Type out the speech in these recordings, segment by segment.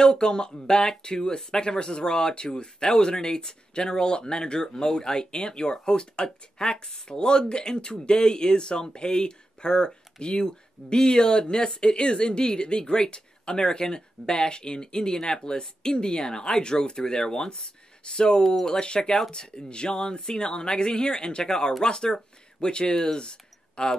welcome back to SmackDown vs. Raw 2008 General Manager Mode. I am your host, Attack Slug, and today is some pay per view business. It is indeed the Great American Bash in Indianapolis, Indiana. I drove through there once. So let's check out John Cena on the magazine here and check out our roster, which is uh,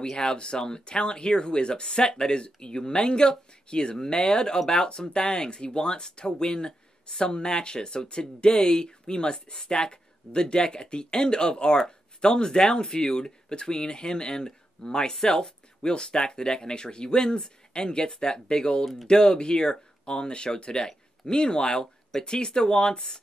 we have some talent here who is upset. That is Umaga. He is mad about some things. He wants to win some matches. So today we must stack the deck at the end of our thumbs down feud between him and myself. We'll stack the deck and make sure he wins and gets that big old dub here on the show today. Meanwhile, Batista wants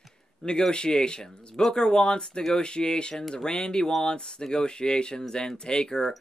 negotiations. Booker wants negotiations. Randy wants negotiations. And Taker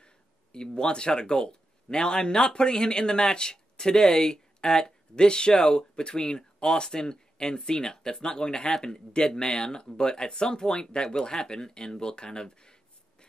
wants a shot at gold. Now, I'm not putting him in the match today at this show between Austin and Cena. That's not going to happen, dead man, but at some point that will happen, and we'll kind of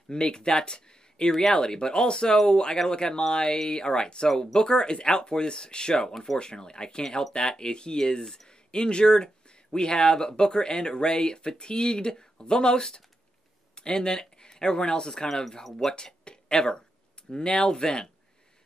make that a reality. But also, I gotta look at my. Alright, so Booker is out for this show, unfortunately. I can't help that. He is injured. We have Booker and Ray fatigued the most, and then everyone else is kind of whatever. Now then,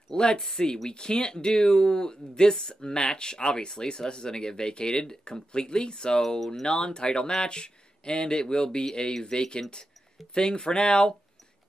let's see. We can't do this match, obviously, so this is going to get vacated completely. So, non title match, and it will be a vacant thing for now.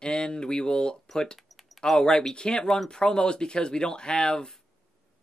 And we will put. Oh, right, we can't run promos because we don't have.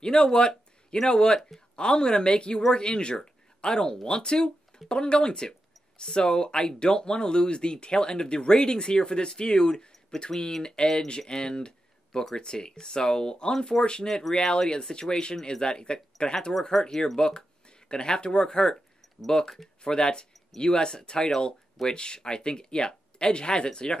You know what? You know what? I'm going to make you work injured. I don't want to, but I'm going to. So I don't want to lose the tail end of the ratings here for this feud between Edge and Booker T. So, unfortunate reality of the situation is that he's gonna have to work hurt here, Book. Gonna have to work hurt, Book, for that U.S. title, which I think, yeah, Edge has it, so you're not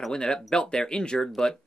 gonna win that belt there injured, but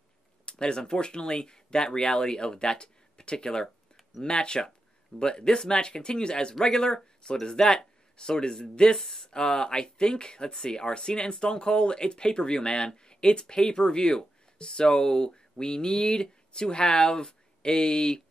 that is unfortunately that reality of that particular matchup. But this match continues as regular, so does that. So does this. Uh, I think, let's see, our Cena and Stone Cold, it's pay per view, man. It's pay per view. So we need to have a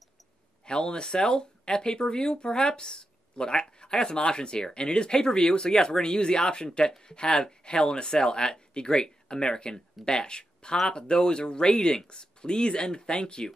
Hell in a Cell at pay per view, perhaps. Look, I, I got some options here, and it is pay per view, so yes, we're going to use the option to have Hell in a Cell at the Great American Bash. Pop those ratings, please and thank you.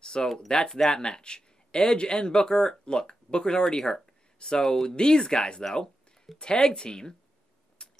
So that's that match. Edge and Booker, look, Booker's already hurt. So these guys, though, tag team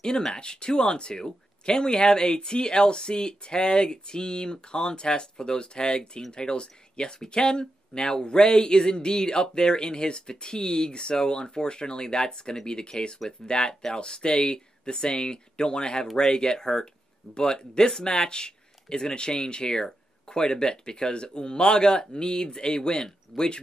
in a match, two on two, can we have a TLC tag team contest for those tag team titles? Yes, we can. Now, Ray is indeed up there in his fatigue, so unfortunately, that's going to be the case with that. That'll stay the same. Don't want to have Ray get hurt. But this match is going to change here quite a bit because Umaga needs a win, which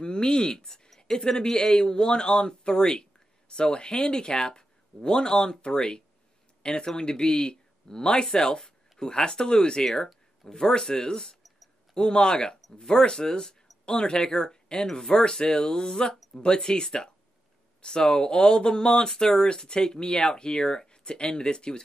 means it's going to be a one on three. So, handicap one on three, and it's going to be myself, who has to lose here, versus Umaga, versus Undertaker, and versus Batista. So, all the monsters to take me out here to end this feud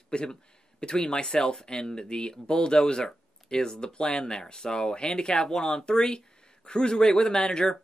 between myself and the Bulldozer is the plan there. So, handicap one on three, cruiserweight with a manager,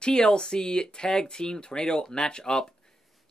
TLC tag team tornado match up,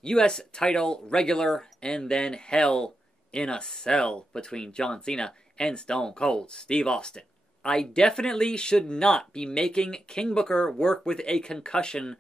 U.S. title regular, and then Hell in a cell between John Cena and Stone Cold Steve Austin. I definitely should not be making King Booker work with a concussion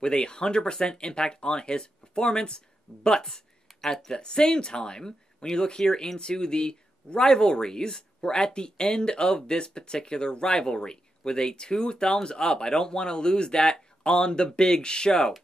with a 100% impact on his performance, but at the same time, when you look here into the rivalries, we're at the end of this particular rivalry with a two thumbs up. I don't want to lose that on the big show.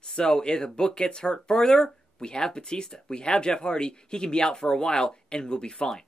So if Book gets hurt further, we have Batista. We have Jeff Hardy. He can be out for a while and we'll be fine.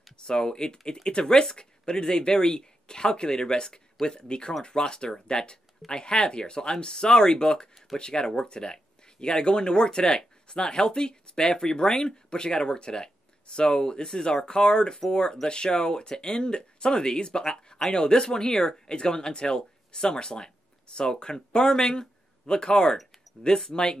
So it, it it's a risk, but it is a very calculated risk with the current roster that I have here. So I'm sorry, Book, but you got to work today. You got to go into work today. It's not healthy. It's bad for your brain, but you got to work today. So this is our card for the show to end some of these, but I, I know this one here is going until SummerSlam. So confirming the card. This might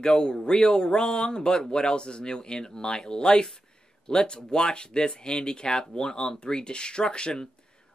go real wrong, but what else is new in my life? Let's watch this handicap one on three destruction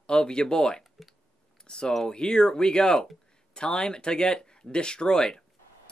of your boy. So here we go. Time to get destroyed.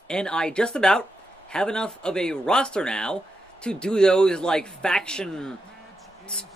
And I just about have enough of a roster now to do those like faction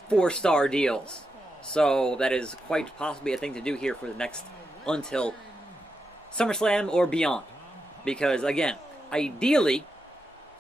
four star deals. So that is quite possibly a thing to do here for the next until SummerSlam or beyond. Because again, ideally,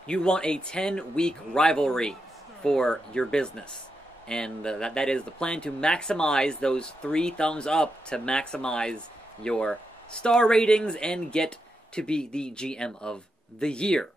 you want a 10 week rivalry for your business. And uh, that, that is the plan to maximize those three thumbs up to maximize your star ratings and get to be the GM of the year.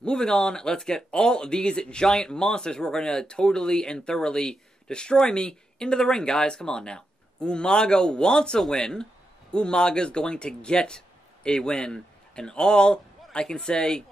Moving on, let's get all these giant monsters who are going to totally and thoroughly destroy me into the ring, guys. Come on now. Umaga wants a win. Umaga's going to get a win. And all I can say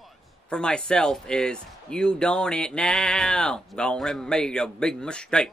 for myself is, you don't it now. Gonna made a big mistake.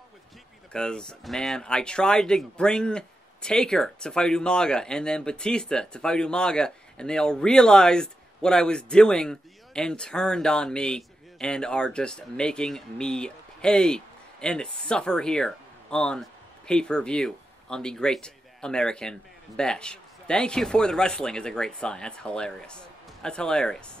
Because, man, I tried to bring Taker to fight Umaga and then Batista to fight Umaga, and they all realized what I was doing and turned on me and are just making me pay and suffer here on pay per view on the Great American Bash. Thank you for the wrestling is a great sign. That's hilarious. That's hilarious.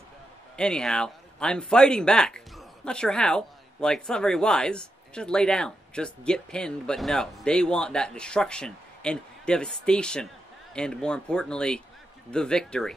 Anyhow, I'm fighting back. Not sure how. Like, it's not very wise. Just lay down. Just get pinned, but no. They want that destruction and devastation, and more importantly, the victory.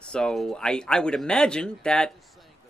So I, I would imagine that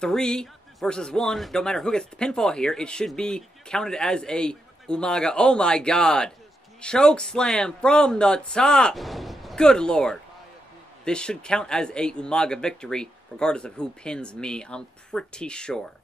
three versus one, no matter who gets the pinfall here, it should be counted as a Umaga. Oh my god! Choke slam from the top! Good lord. This should count as a Umaga victory, regardless of who pins me. I'm pretty sure.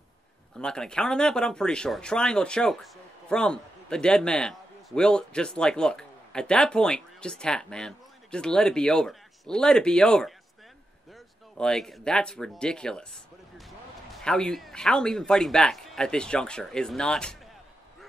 I'm not going to count on that, but I'm pretty sure. Triangle choke from the dead man. Will just like, look, at that point, just tap, man. Just let it be over. Let it be over. Like, that's ridiculous. How you how I'm even fighting back at this juncture is not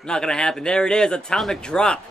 not gonna happen. There it is, atomic drop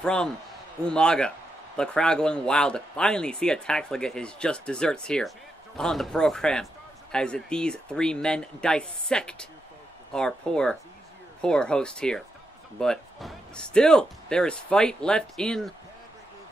from Umaga. The crowd going wild to finally see Attack Slug get his just desserts here on the program as these three men dissect our poor, poor host here. But still, there is fight left in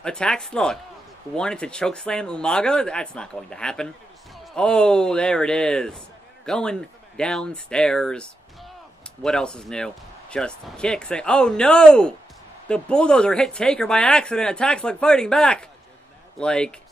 Attack Slug. Wanted to chokeslam Umaga? That's not going to happen. Oh, there it is. Going downstairs. What else is new? Just kick saying, oh no! The bulldozer hit Taker by accident. Attack Slug fighting back. Like,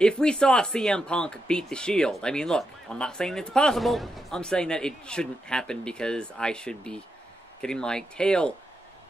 if we saw CM Punk beat the Shield, I mean, look, I'm not saying it's possible. I'm saying that it shouldn't happen because I should be getting my tail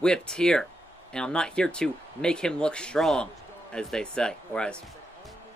whipped here. And I'm not here to make him look strong, as they say. Or as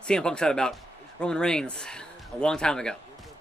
CM Punk said about Roman Reigns a long time ago.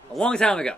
A long time ago.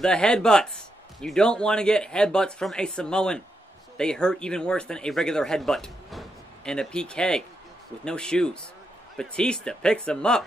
The headbutts. You don't want to get headbutts from a Samoan. They hurt even worse than a regular headbutt. And a PK with no shoes. Batista picks him up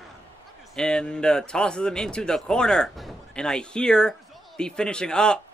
and uh, tosses him into the corner. And I hear the finishing up.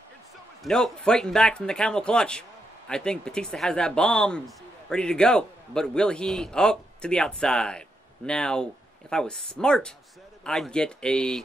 Nope, fighting back from the camel clutch. I think Batista has that bomb ready to go. But will he? Oh, to the outside. Now, if I was smart, I'd get a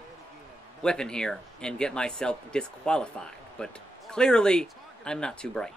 weapon here and get myself disqualified. But clearly, I'm not too bright.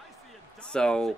So,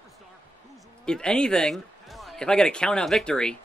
if anything, if I get a count out victory,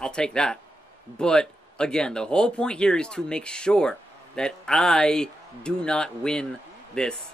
I'll take that. But again, the whole point here is to make sure that I do not win this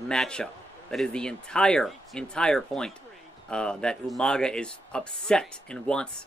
matchup. That is the entire, entire point. Uh, that Umaga is upset and wants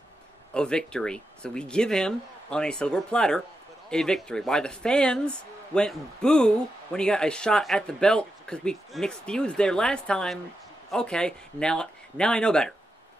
a victory. So we give him, on a silver platter, a victory. Why the fans went boo when he got a shot at the belt because we mixed feuds there last time. Okay, now now I know better.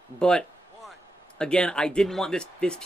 But again, I didn't want this this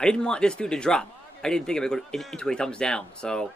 I didn't want this feud to drop. I didn't think it would go into a thumbs down. So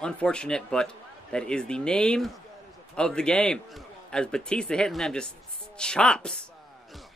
unfortunate, but that is the name of the game. As Batista hitting them just chops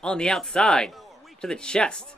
on the outside to the chest.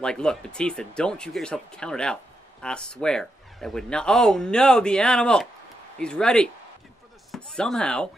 Like, look, Batista, don't you get yourself counted out. I swear. That would not. Oh no, the animal! He's ready. Somehow,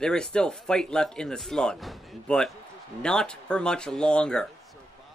there is still fight left in the slug, but not for much longer.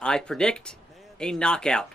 I predict a knockout.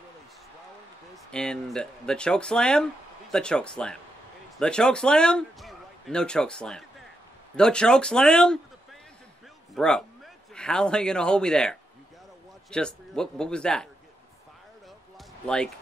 And the choke slam? The choke slam. The choke slam? No choke slam. The choke slam? Bro, how long are you gonna hold me there? Just what what was that? Like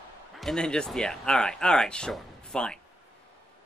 and then just, yeah, alright, alright, sure, fine.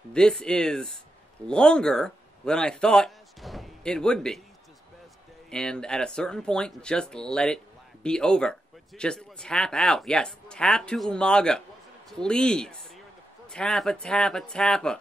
this is longer than I thought it would be. And at a certain point, just let it be over. Just tap out. Yes, tap to Umaga. Please. tap a Tappa, tappa, tappa.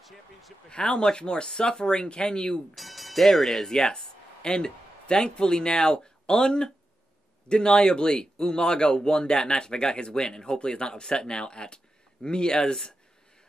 How much more suffering can you. There it is, yes. And thankfully now, undeniably, Umaga won that match I got his win, and hopefully is not upset now at me as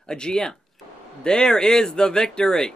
a GM. There is the victory.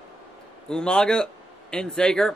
Umaga and Taker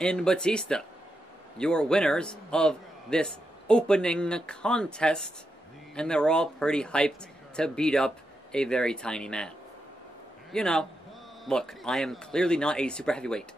and Batista, your winners of this opening contest, and they're all pretty hyped to beat up a very tiny man. You know, look, I am clearly not a super heavyweight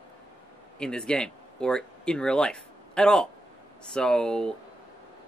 in this game or in real life at all. So,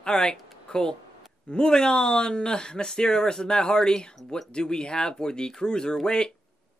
alright, cool. Moving on, Mysterio versus Matt Hardy. What do we have for the cruiserweight?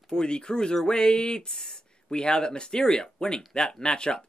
For the cruiserweight, we have Mysterio winning that matchup.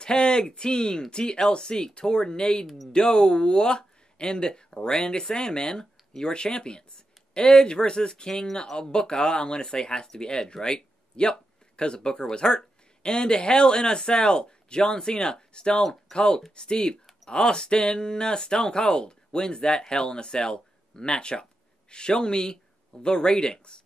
Tag Team TLC Tornado and Randy Sandman, your champions. Edge versus King Booker. I'm going to say has to be Edge, right? Yep, because Booker was hurt. And Hell in a Cell. John Cena, Stone Cold, Steve Austin, Stone Cold wins that Hell in a Cell matchup. Show me the ratings.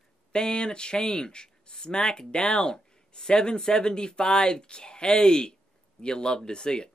Fan change. SmackDown. 775K. You love to see it.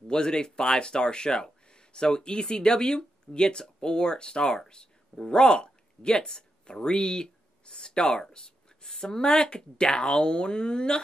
Was it a five star show? So ECW gets four stars. Raw gets three stars. SmackDown.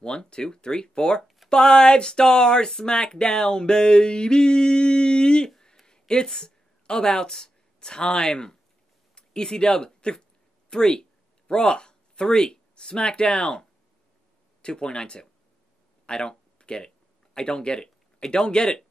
One, two, three, four, five stars. SmackDown, baby. It's about time. ECW, three. Raw, three. SmackDown, 2.92. I don't get it. I don't get it. I don't get it.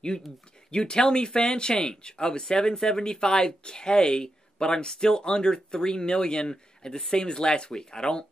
You you tell me fan change of 775k, but I'm still under 3 million at the same as last week. I don't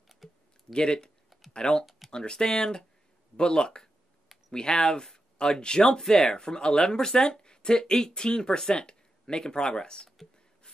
get it. I don't understand. But look, we have a jump there from 11% to 18%, making progress.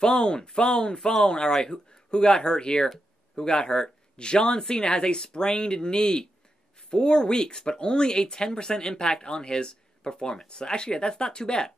Phone, phone, phone. All right, who who got hurt here? Who got hurt? John Cena has a sprained knee. Four weeks, but only a 10% impact on his performance. So actually, that's not too bad.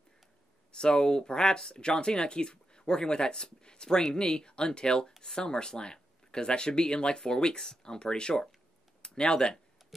So perhaps John Cena keeps working with that sprained knee until SummerSlam, because that should be in like four weeks, I'm pretty sure. Now then,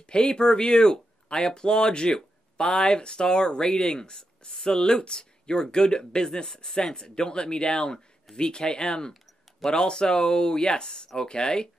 pay per view. I applaud you. Five star ratings. Salute your good business sense. Don't let me down, VKM. But also, yes, okay.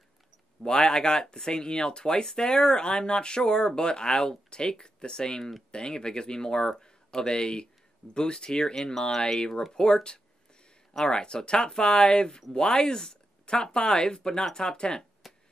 Why I got the same email twice there, I'm not sure, but I'll take the same thing if it gives me more of a boost here in my report. All right, so top five. Why is top five, but not top 10?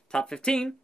Top 15.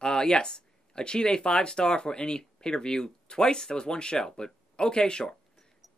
Uh, yes, achieve a five star for any pay per view twice. That was one show, but okay, sure.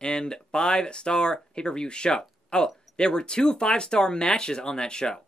And five star pay per view show. Oh, there were two five star matches on that show,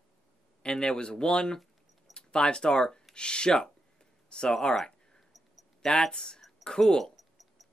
and there was one five star show. So, all right. That's cool.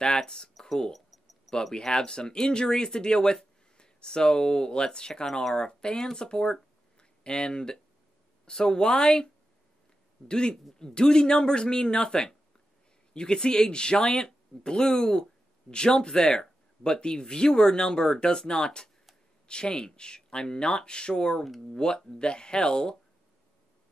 That's cool. But we have some injuries to deal with. So, let's check on our fan support. And so why do the do the numbers mean nothing? You can see a giant blue jump there, but the viewer number does not change. I'm not sure what the hell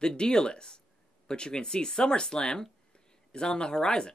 the deal is. But you can see SummerSlam is on the horizon.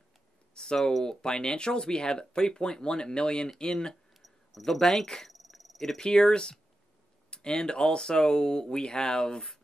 So financials, we have 3.1 million in the bank, it appears. And also we have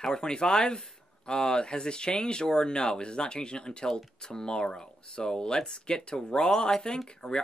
Power 25. Uh, has this changed or no? This is not changing until tomorrow. So let's get to Raw, I think. Are we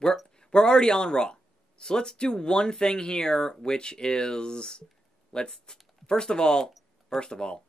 we're we're already on Raw. So let's do one thing here, which is let's first of all First of all,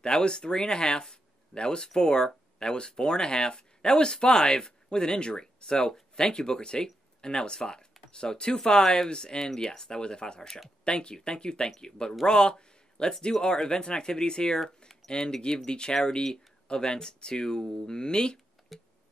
that was three and a half. That was four. That was four and a half. That was five with an injury. So thank you, Booker T. And that was five. So two fives, and yes, that was a five star show. Thank you, thank you, thank you. But Raw, let's do our events and activities here and give the charity event to me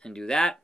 and do that.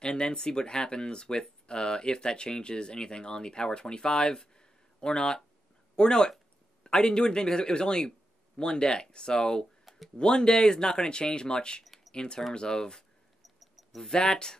And then see what happens with uh, if that changes anything on the Power 25 or not. Or no, I didn't do anything because it was only one day. So one day is not going to change much in terms of that,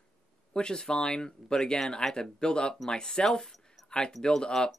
which is fine. But again, I have to build up myself. I have to build up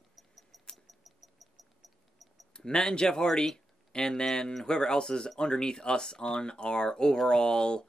Matt and Jeff Hardy, and then whoever else is underneath us on our overall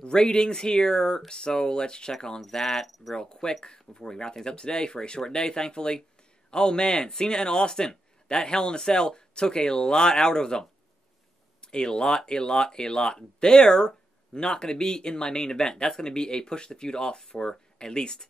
ratings here. So let's check on that real quick before we wrap things up today for a short day, thankfully. Oh man, Cena and Austin. That Hell in a Cell took a lot out of them. A lot, a lot, a lot. They're not going to be in my main event. That's going to be a push the feud off for at least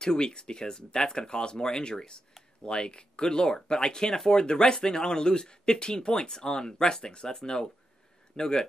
two weeks because that's going to cause more injuries. Like, good lord. But I can't afford the resting. I'm going to lose 15 points on resting, so that's no, no good.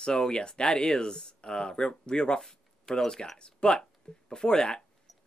So yes, that is uh, real, real rough for those guys. But before that,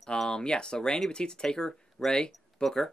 um, yeah. So Randy Batista, Taker, Ray, Booker,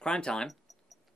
Crime Time,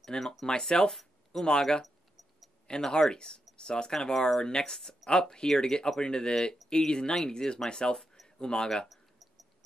and then myself, Umaga, and the Hardys. So that's kind of our next up here to get up into the 80s and 90s is myself, Umaga,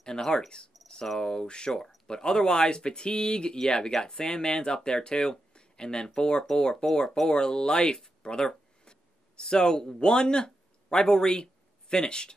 and the Hardys. So sure. But otherwise, fatigue, yeah, we got Sandman's up there too. And then four, four, four, four life, brother. So one rivalry finished.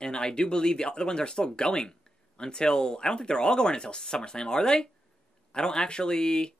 And I do believe the other ones are still going until I don't think they're all going until SummerSlam, are they? I don't actually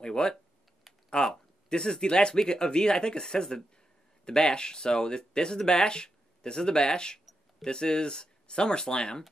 Wait, what? Oh, this is the last week of these. I think it says the the bash. So this this is the bash. This is the bash. This is SummerSlam,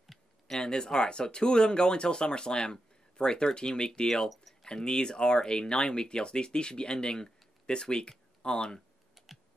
and this. All right. So two of them go until SummerSlam for a 13 week deal, and these are a nine week deal. So these these should be ending this week on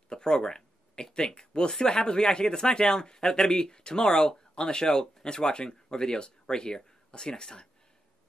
the program. I think. We'll see what happens we actually get the SmackDown. That, that'll be tomorrow on the show. Thanks for watching more videos right here. I'll see you next time.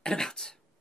And I'm out.